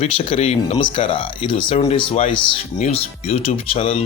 ವೀಕ್ಷಕರೇ, ನಮಸ್ಕಾರ. ಇದು seven days voice news YouTube channel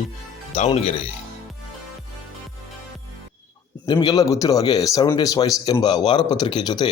Davanagere. ನಿಮಗೆಲ್ಲ ಗೊತ್ತಿರೋ ಹಾಗೆ ಸೆವೆನ್ ಡೇಸ್ ವಾಯ್ಸ್ ಎಂಬ ವಾರಪತ್ರಿಕೆ ಜೊತೆ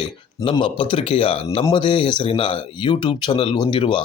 ನಮ್ಮ ಪತ್ರಿಕೆಯ ನಮ್ಮದೇ ಹೆಸರಿನ ಯೂಟ್ಯೂಬ್ ಚಾನಲ್ ಹೊಂದಿರುವ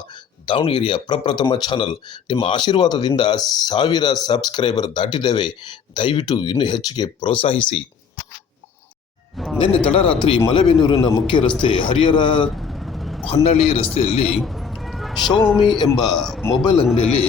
ದಾವಣಗೆರೆಯ ಪ್ರಪ್ರಥಮ ಚಾನಲ್ ನಿಮ್ಮ ಆಶೀರ್ವಾದದಿಂದ ಸಾವಿರ ಸಬ್ಸ್ಕ್ರೈಬರ್ ದಾಟಿದ್ದೇವೆ. ದಯವಿಟ್ಟು ಇನ್ನೂ ಹೆಚ್ಚಿಗೆ ಪ್ರೋತ್ಸಾಹಿಸಿ. ನಿನ್ನೆ ತಡರಾತ್ರಿ ಮಲೆಬೆನ್ನೂರಿನ ಮುಖ್ಯ ರಸ್ತೆ ಹರಿಹರ ಹೊನ್ನಳ್ಳಿ ರಸ್ತೆಯಲ್ಲಿ ಶೋಮಿ ಎಂಬ ಮೊಬೈಲ್ ಅಂಗಡಿಯಲ್ಲಿ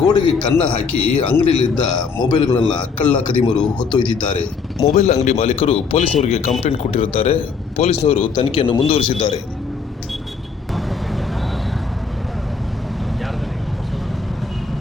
ಗೋಡೆಗೆ ಕನ್ನ ಹಾಕಿ ಅಂಗಡಿಯಲ್ಲಿದ್ದ ಮೊಬೈಲ್ಗಳನ್ನು ಕಳ್ಳ ಕದಿಮರು ಹೊತ್ತೊಯ್ದಿದ್ದಾರೆ ಮೊಬೈಲ್ ಅಂಗಡಿ ಮಾಲೀಕರು ಪೊಲೀಸ್ನವರಿಗೆ ಕಂಪ್ಲೇಂಟ್ ಕೊಟ್ಟಿರುತ್ತಾರೆ. ಪೊಲೀಸ್ನವರು ತನಿಖೆಯನ್ನು ಮುಂದುವರಿಸಿದ್ದಾರೆ.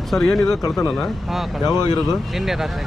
ಸರ್ ಏನಿದೆ? ಕಳ್ತನನ? ಯಾವಾಗಿರೋದು ಯಾವಾಗ ಇರೋದು ನಿನ್ನೆ ರಾತ್ರಿ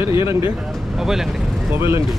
ಏನು ಏನು ಅಂಗಡಿ? ಮೊಬೈಲ್ ಅಂಗಡಿ. ಮೊಬೈಲ್ ಅಂಗಡಿ.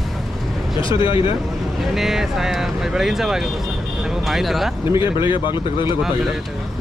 ಎಷ್ಟೊತ್ತಿಗೆ ಆಗಿದೆ? ನಿನ್ನೆ ಸಾಯ ಬೆಳಗಿನ ಜಾವ ಆಗಿರ್ಬೋದು ಸರ್. ನಮಗೂ ಮಾಹಿತಿ ಇಲ್ಲ? ನಿಮಗೆ ಬೆಳಿಗ್ಗೆ ಬಾಗಿಲು ತೆಗೆದಾಗಲೇ ಗೊತ್ತಾಗಿದೆ.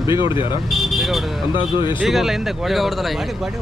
ಬೀಗ ಹೊಡೆದ್ಯಾರ ಬೀಗ ಹೊಡೆದ ಅಂದಾಜು ಎಷ್ಟು ಈಗ ಎಲ್ಲ ಹಿಂದೆ ಗೋಡೆ ಹೊಡೆದಲ್ಲ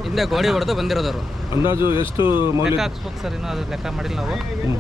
ಹಿಂದೆ ಗೋಡೆ ಹೊಡೆದು ಬಂದಿರೋದವರು ಅಂದಾಜು ಎಷ್ಟು ಮೌಲ್ಯ ಲೆಕ್ಕ ಹಾಕ್ಸ್ಬೇಕು ಸರ್ ಇನ್ನೂ ಅದು ಲೆಕ್ಕ ಮಾಡಿಲ್ಲ ನಾವು.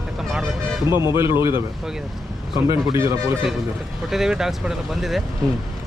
ಲೆಕ್ಕ ಮಾಡಬೇಕು. ತುಂಬ ಮೊಬೈಲ್ಗಳು ಹೋಗಿದ್ದಾವೆ. ಹೋಗಿದ್ದಾರೆ ಕಂಪ್ಲೇಂಟ್ ಕೊಟ್ಟಿದ್ದೀರಾ ಪೊಲೀಸರು ಬಂದಿರೋ ಕೊಟ್ಟಿದ್ದೇವೆ ಡಾಕ್ಸ್ ಎಲ್ಲ ಬಂದಿದೆ.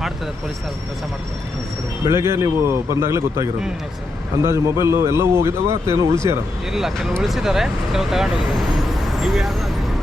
ಮಾಡ್ತದೆ ಮಾಡ್ತಾರೆ ಪೊಲೀಸರು ಕೆಲಸ ಮಾಡ್ತಾರೆ ಬೆಳಗ್ಗೆ ನೀವು ಬಂದಾಗಲೇ ಗೊತ್ತಾಗಿರೋದು. ಅಂದಾಜು ಮೊಬೈಲು ಎಲ್ಲವೂ ಹೋಗಿದ್ದಾವೆ ಅಥವಾ ಏನೋ ಉಳಿಸ್ಯಾರ ಇಲ್ಲ ಕೆಲವು ಉಳಿಸಿದ್ದಾರೆ ಕೆಲವು ತಗೊಂಡು ಹೋಗಿದ್ದಾರೆ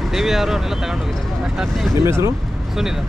ಯಾರು ವಿ ಯಾರು ಅವನ್ನೆಲ್ಲ ತಗೊಂಡು ಹೋಗಿದ್ದಾರೆ ನಿಮ್ಮ ಹೆಸರು? சுனிதா